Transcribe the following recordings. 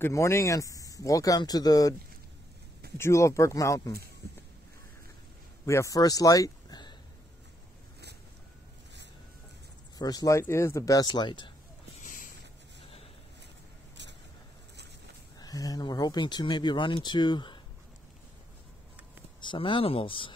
Good morning and welcome to the Jewel of Burke Mountain. We have first light. First light is the best light. And we're hoping to maybe run into some animals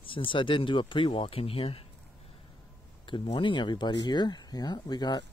since I didn't do a pre-walk in here. Good morning everybody here. Yeah, we got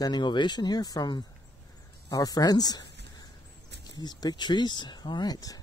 standing ovation here from our friends. These big trees. All right.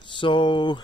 So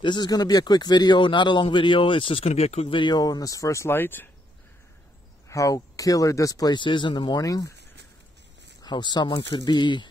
this is going to be a quick video, not a long video. It's just going to be a quick video on this first light. How killer this place is in the morning. How someone could be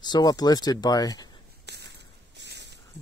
so uplifted by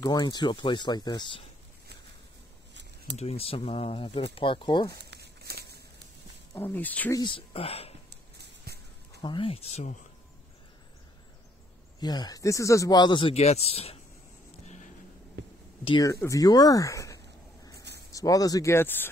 going to a place like this. I'm doing some uh, a bit of parkour on these trees. Uh, all right, so yeah, this is as wild as it gets, dear viewer. As wild as it gets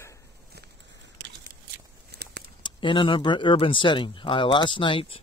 in an urban setting. Uh, last night,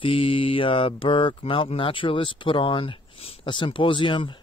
the uh, Burke Mountain Naturalists put on a symposium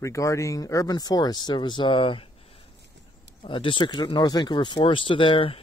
regarding urban forests. There was a uh, District of North Vancouver Forester there,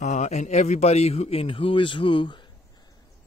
uh, and everybody who in Who is Who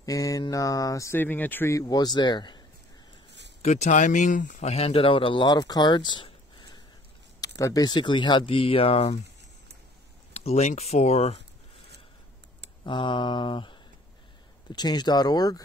in uh, Saving a Tree was there. Good timing. I handed out a lot of cards that basically had the um, link for uh, the change.org,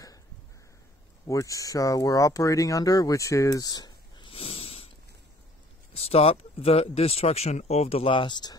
which uh, we're operating under, which is stop the destruction of the last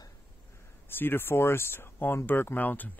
cedar forest on Burke Mountain.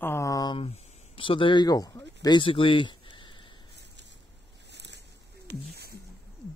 Um, so there you go. Basically,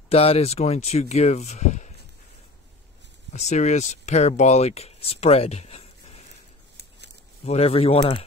that is going to give a serious parabolic spread. Whatever you want to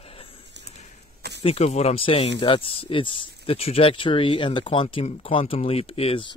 think of what I'm saying, that's it's the trajectory and the quantum quantum leap is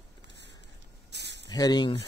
heading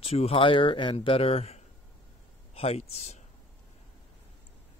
to higher and better heights.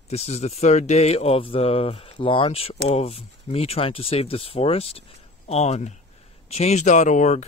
This is the third day of the launch of me trying to save this forest on change.org,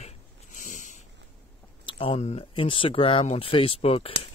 on Instagram, on Facebook.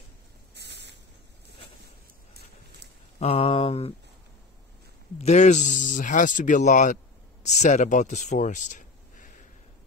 Um, there's has to be a lot said about this forest.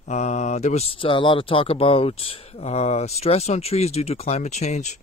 Uh, there was a lot of talk about uh, stress on trees due to climate change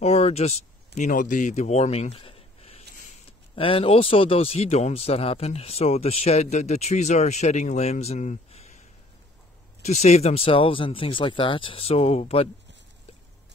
or just, you know, the, the warming. And also those heat domes that happen. So the shed, the, the trees are shedding limbs and to save themselves and things like that. So, but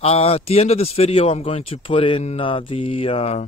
uh, at the end of this video, I'm going to put in uh, the uh,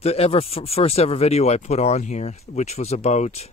the ever first ever video I put on here, which was about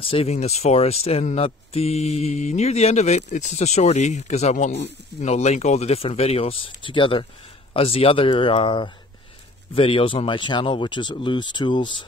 saving this forest and at the near the end of it it's just a shorty because I won't you know link all the different videos together as the other uh, videos on my channel which is Lou's tools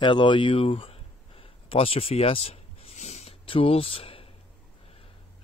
L-O-U apostrophe S tools.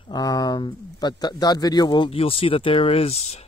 Um, but th that video will you'll see that there is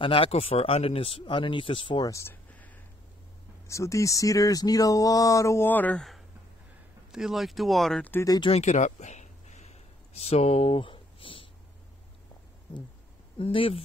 an aquifer underneath underneath this forest. So these cedars need a lot of water they like the water. They, they drink it up. So they've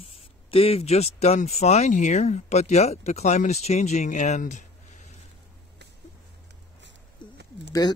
they've just done fine here, but yeah, the climate is changing and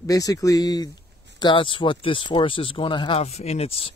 basically that's what this forest is going to have in its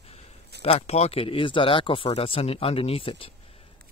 back pocket is that aquifer that's underneath it.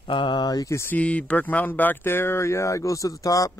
Uh, you can see Burke Mountain back there. Yeah, it goes to the top.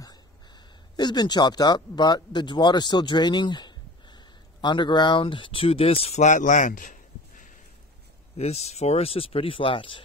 It's been chopped up, but the water's still draining underground to this flat land. This forest is pretty flat.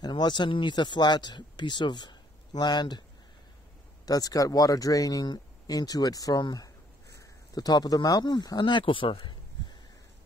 And what's underneath a flat piece of land that's got water draining into it from the top of the mountain? An aquifer.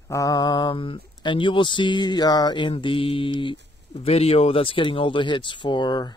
Um, and you will see uh, in the video that's getting all the hits for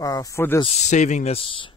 uh, for this saving this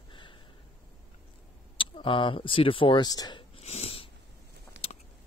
uh, cedar forest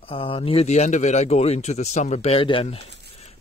uh, near the end of it, I go into the summer bear den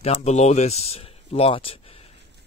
down below this lot.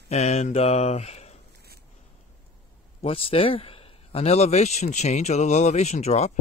And uh, what's there? An elevation change, a little elevation drop.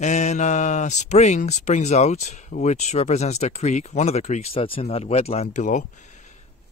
And uh, spring springs out, which represents the creek, one of the creeks that's in that wetland below.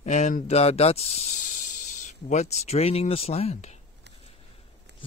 And uh, that's what's draining this land.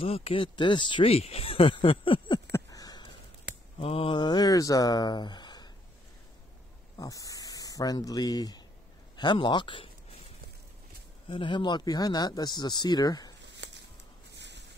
Look at this tree. oh, there's a, a friendly hemlock. And a hemlock behind that. This is a cedar.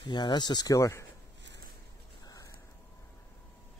Yeah, that's just killer.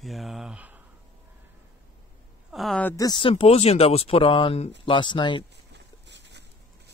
Yeah. Uh, this symposium that was put on last night,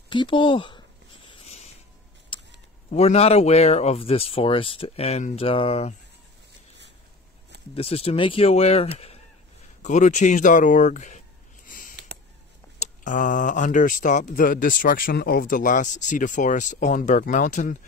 people were not aware of this forest, and uh, this is to make you aware. Go to change.org. Uh, under stop the destruction of the last cedar forest on Burke Mountain,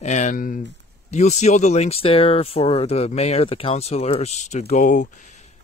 and you'll see all the links there for the mayor, the councilors to go,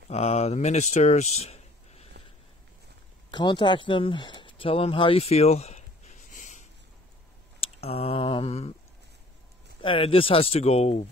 uh, the ministers. Contact them, tell them how you feel. Uh, this has to go.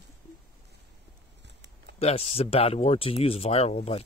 That's a bad word to use, viral, but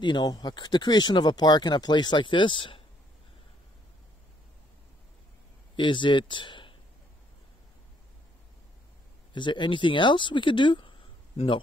you know, the creation of a park in a place like this. Is it is there anything else we could do? No.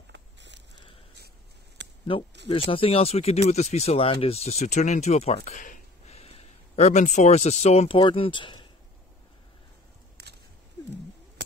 No, there's nothing else we could do with this piece of land is just to turn it into a park. Urban forest is so important.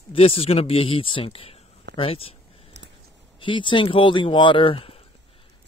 This is going to be a heat sink, right? Heat sink holding water,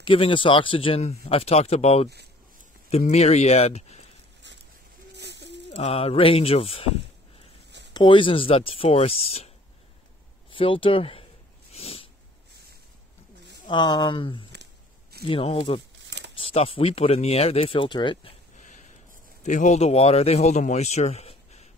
giving us oxygen. I've talked about the myriad uh, range of poisons that forests filter. Um, you know, all the stuff we put in the air, they filter it. They hold the water, they hold the moisture.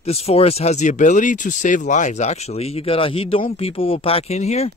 This forest has the ability to save lives, actually. You got a heat dome, people will pack in here,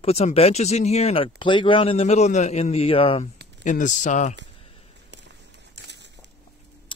put some benches in here and a playground in the middle in the in the uh, in this uh,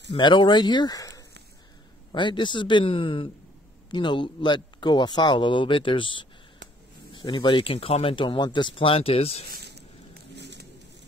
meadow right here. Right? This has been you know, let go afoul a little bit. There's anybody can comment on what this plant is.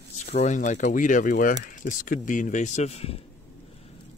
It's growing like a weed everywhere. This could be invasive.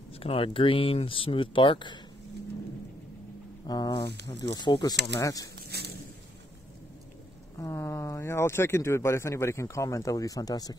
It's kind of a green, smooth bark. Um, I'll do a focus on that. Uh, yeah, I'll check into it, but if anybody can comment, that would be fantastic.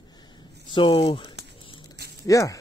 So, yeah,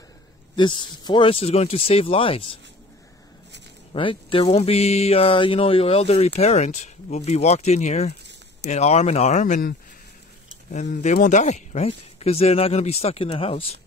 this forest is going to save lives right? There won't be, uh, you know, your elderly parent will be walked in here in arm in arm and and they won't die, right? Because they're not going to be stuck in their house.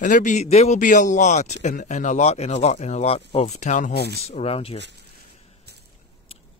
And there be there will be a lot and, and a lot and a lot and a lot of townhomes around here.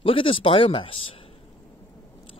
Look at this biomass.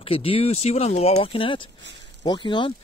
Okay, do you see what I'm walking at? Walking on?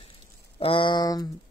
Um,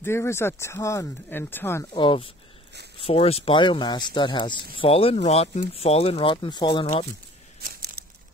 there is a ton and ton of forest biomass that has fallen, rotten, fallen, rotten, fallen, rotten.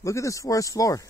Look at this forest floor.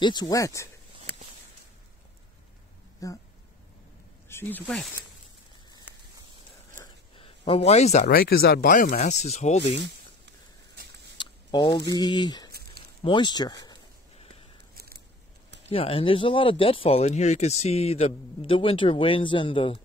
It's wet. Yeah. She's wet. Well, why is that, right? Because that biomass is holding all the moisture. Yeah, and there's a lot of deadfall in here. You can see the the winter winds and the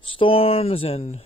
storms and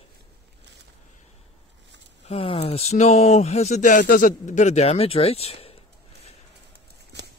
uh, the snow has a does a bit of damage, right?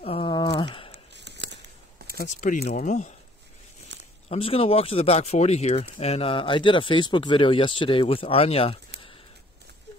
Uh, that's pretty normal. I'm just gonna walk to the back 40 here, and uh, I did a Facebook video yesterday with Anya,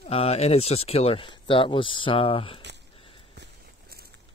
uh, and it's just killer. That was uh,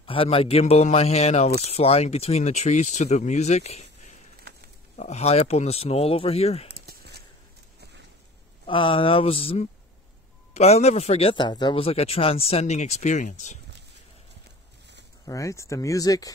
I had my gimbal in my hand. I was flying between the trees to the music, high up on the snow over here. That was I'll never forget that. That was like a transcending experience. All right? The music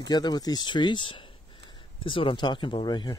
together with these trees. This is what I'm talking about right here.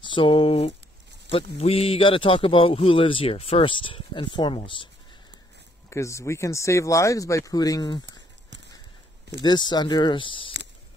So, but we got to talk about who lives here first and foremost. because we can save lives by putting this under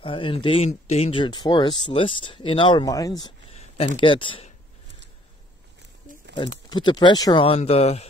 uh, endangered forest list in our minds and get and put the pressure on the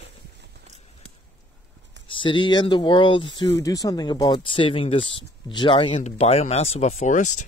city and the world to do something about saving this giant biomass of a forest.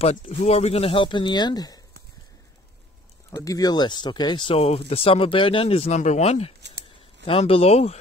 But who are we going to help in the end? I'll give you a list, okay? So the summer bear den is number one. Down below,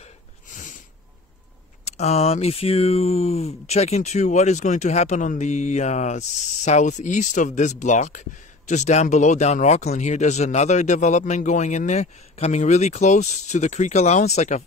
um, if you check into what is going to happen on the uh, southeast of this block, just down below, down Rockland here, there's another development going in there, coming really close to the creek allowance, like a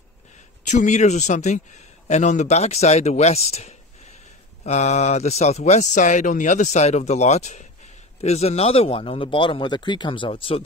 two meters or something. And on the back side, the west, uh, the southwest side, on the other side of the lot, there's another one on the bottom where the creek comes out. So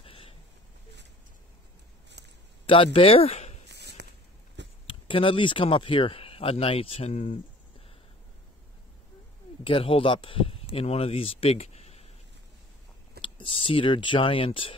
that bear can at least come up here at night and get holed up in one of these big cedar giant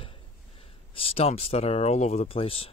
stumps that are all over the place.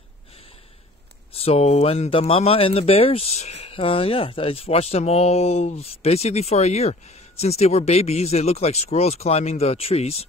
So, and the mama and the bears, uh, yeah, I've watched them all basically for a year. Since they were babies, they look like squirrels climbing the trees.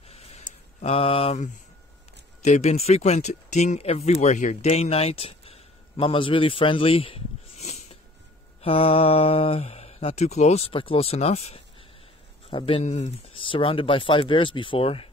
Um, they've been frequenting everywhere here, day, night. Mama's really friendly. Uh, not too close, but close enough. I've been surrounded by five bears before.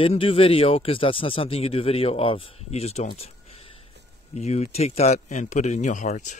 Didn't do video because that's not something you do video of. You just don't. You take that and put it in your heart.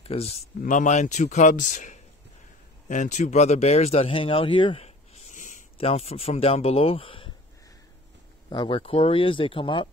Because mama and two cubs and two brother bears that hang out here down from, from down below uh, where Corey is, they come up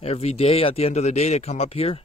every day. At the end of the day, they come up here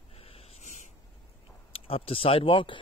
up the sidewalk.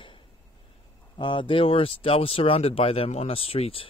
Uh, they were I was surrounded by them on a street,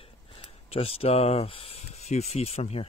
just a few feet from here,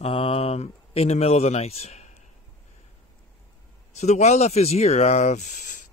um, in the middle of the night. So the wildlife is here. Uh,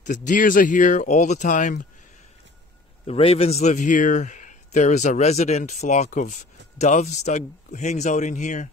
the deers are here all the time. The ravens live here. There is a resident flock of doves that hangs out in here.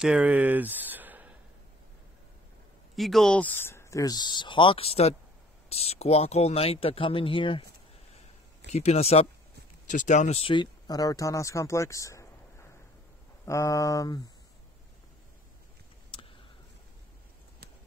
There is eagles there's hawks that squawk all night that come in here, keeping us up just down the street at our townhouse complex. Um,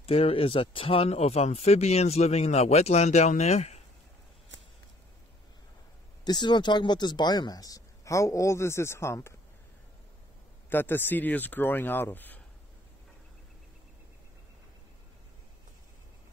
there is a ton of amphibians living in that wetland down there. This is what I'm talking about this biomass. How old is this hump that the cedar is growing out of?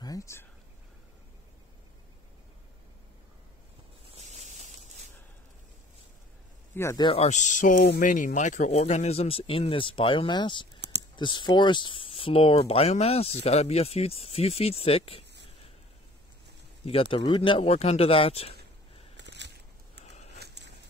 Right? Yeah, there are so many microorganisms in this biomass. This forest floor biomass has got to be a few few feet thick. You got the root network under that.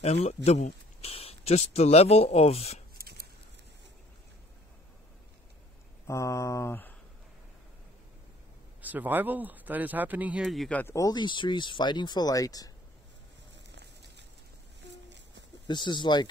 And the just the level of uh, survival that is happening here. You got all these trees fighting for light. This is like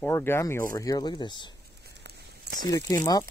origami over here. Look at this. Cedar came up,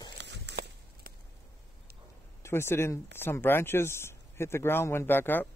twisted in some branches, hit the ground, went back up.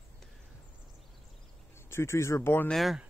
Two trees were born there.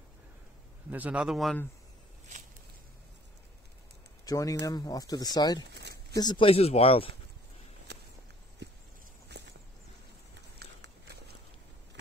And there's another one joining them off to the side. This place is wild.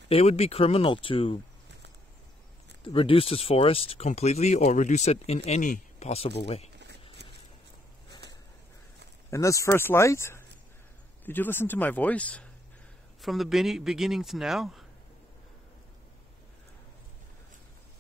It would be criminal to reduce this forest completely or reduce it in any possible way. And this first light, did you listen to my voice from the beginning to now?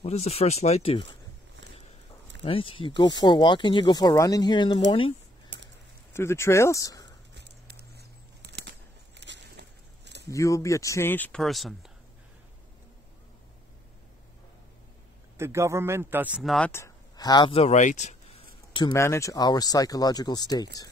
What does the first light do? Right? You go for a walk and you go for a run in here in the morning through the trails. You will be a changed person. The government does not have the right to manage our psychological state.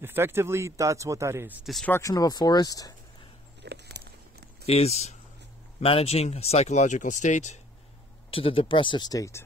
Effectively, that's what that is. Destruction of a forest is managing psychological state to the depressive state.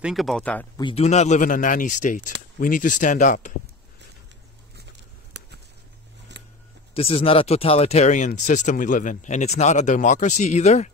Think about that. We do not live in a nanny state. We need to stand up. This is not a totalitarian system we live in, and it's not a democracy either.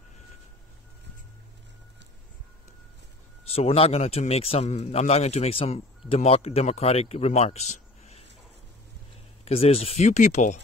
So we're not going to make some. I'm not going to make some democ- democratic remarks because there's a few people,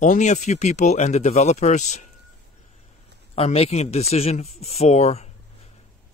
only a few people, and the developers are making a decision for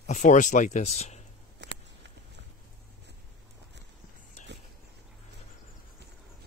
a forest like this.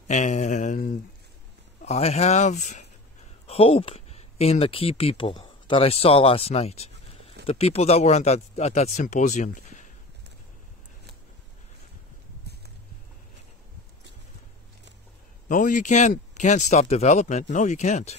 And I have hope in the key people that I saw last night. The people that were at that, at that symposium. No, you can't can't stop development. No, you can't.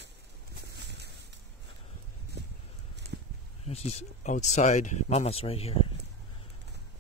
She's outside. Mama's right here.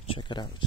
Check it out.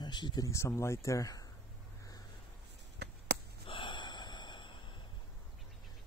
Yeah, she's getting some light there.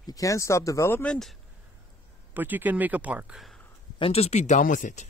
You can't stop development, but you can make a park. And just be done with it.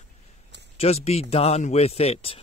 Just be done with it.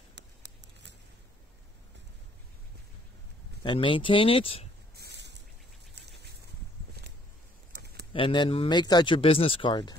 And maintain it. And then make that your business card.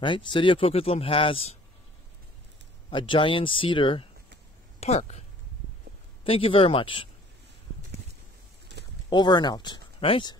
Right? City of Coquitlam has a giant cedar park. Thank you very much. Over and out, right?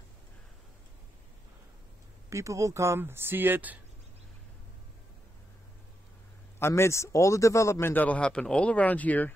People will come, see it. Amidst all the development that'll happen all around here,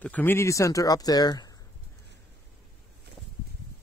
the community center up there,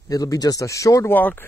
it'll be just a short walk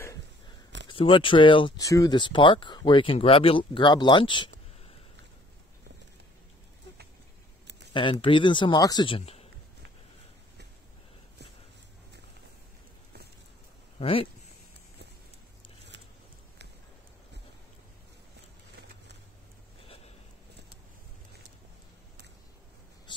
through a trail to this park where you can grab your, grab lunch and breathe in some oxygen. Right?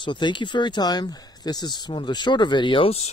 So thank you for your time. This is one of the shorter videos.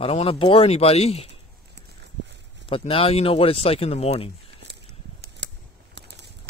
I don't want to bore anybody. But now you know what it's like in the morning.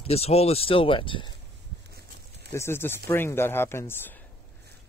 This hole is still wet. This is the spring that happens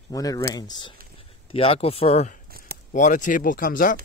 when it rains. The aquifer water table comes up.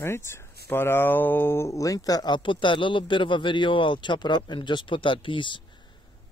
Right? But I'll link that, I'll put that little bit of a video, I'll chop it up and just put that piece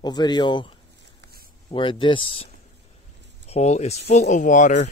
of video where this hole is full of water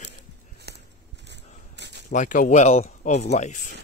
like a well of life.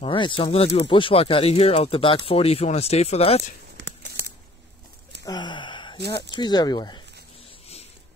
All right, so I'm to do a bushwalk out of here, out the back 40 if you want to stay for that. Uh, yeah, trees everywhere.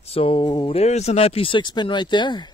So there's an IP6 pin right there.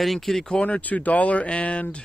Heading kitty corner to Dollar and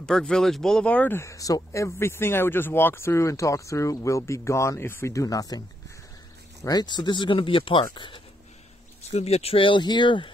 Burke Village Boulevard. So everything I would just walk through and talk through will be gone if we do nothing. Right? So this is going to be a park. It's going to be a trail here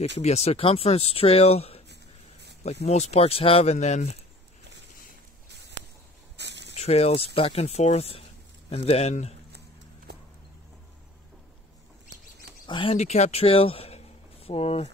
It could be a circumference trail like most parks have and then trails back and forth and then a handicap trail for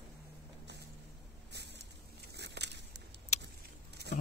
uh,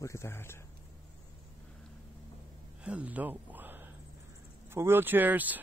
look at that. Hello. For wheelchairs.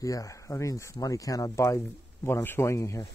Yeah, I mean, money cannot buy what I'm showing you here.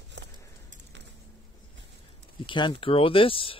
You can't grow this,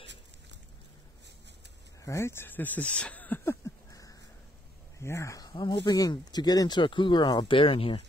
right? This is, yeah, I'm hoping to get into a cougar or a bear in here.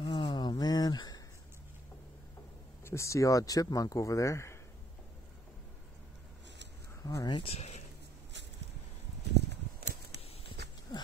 Oh man, just the odd chipmunk over there. All right.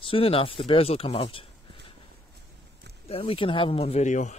soon enough, the bears will come out. Then we can have them on video.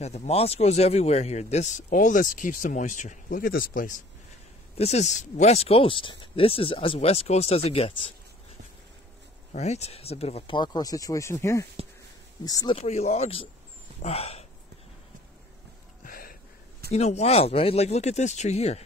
Yeah, the moss grows everywhere here. This all this keeps the moisture. Look at this place. This is West Coast. This is as West Coast as it gets. All right, there's a bit of a parkour situation here. These slippery logs. You know, wild, right? Like, look at this tree here.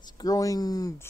It's growing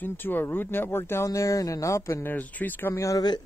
into a root network down there and then up, and there's trees coming out of it.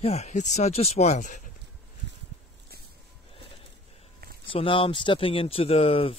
Yeah, it's uh, just wild. So now I'm stepping into the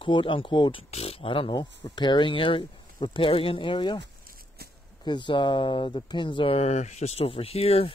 quote unquote, I don't know, riparian area, riparian area, because uh, the pins are just over here.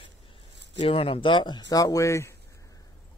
They run them that that way,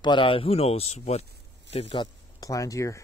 but uh, who knows what they've got planned here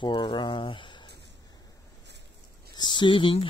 for uh, saving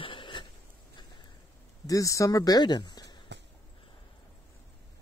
this summer bear den.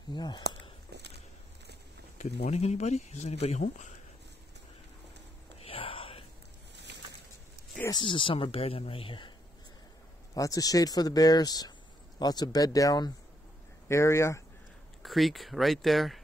Yeah. Good morning, anybody? Is anybody home? Yeah. This is a summer bear den right here. Lots of shade for the bears. Lots of bed down area. Creek right there.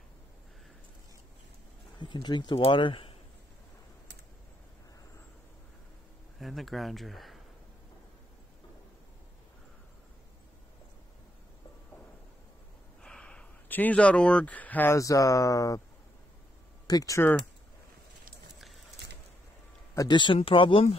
You can drink the water. And the grandeur. Change.org has a picture addition problem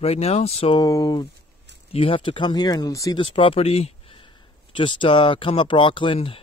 right now. So you have to come here and see this property. Just uh, come up Rockland.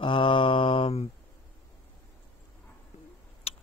Um,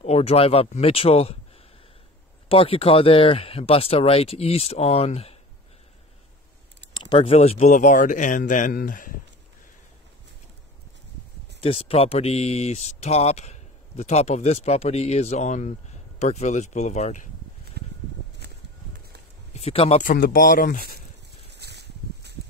or drive up Mitchell. Park your car there and bust a right east on Park Village Boulevard and then this property's top, the top of this property is on Burke Village Boulevard. If you come up from the bottom,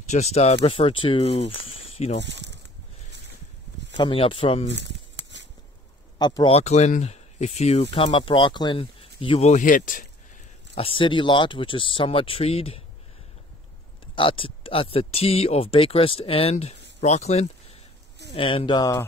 just uh, refer to, you know, coming up from up Rockland. If you come up Rockland, you will hit a city lot, which is somewhat treed at, at the T of Bakewest and Rockland. And uh,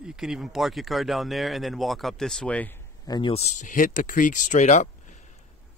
you can even park your car down there and then walk up this way. and you'll hit the creek straight up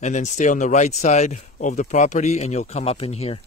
and then stay on the right side of the property and you'll come up in here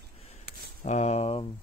um,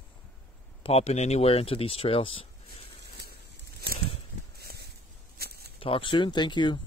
pop in anywhere into these trails. Talk soon. Thank you